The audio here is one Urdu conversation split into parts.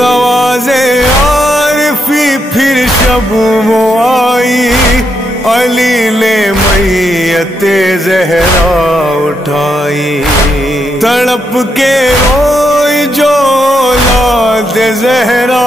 نوازے عارفی پھر شب وہ آئی۔ علی نے میت زہرا اٹھائی۔ تڑپ کے روئی جو اولاد زہرا۔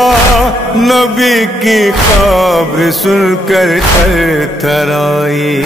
نبی کی قبر سن کر تھر تھرائی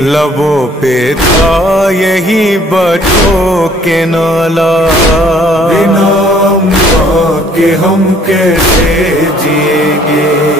لبوں پہ تھا یہی بچوں کے نالا۔ کہ ہم کیسے جیے گے؟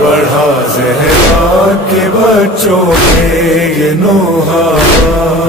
بڑھا زہرا کے بچوں میں یہ نوحا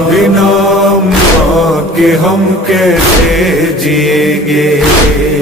بنا ماں کے ہم کیسے جیے گے؟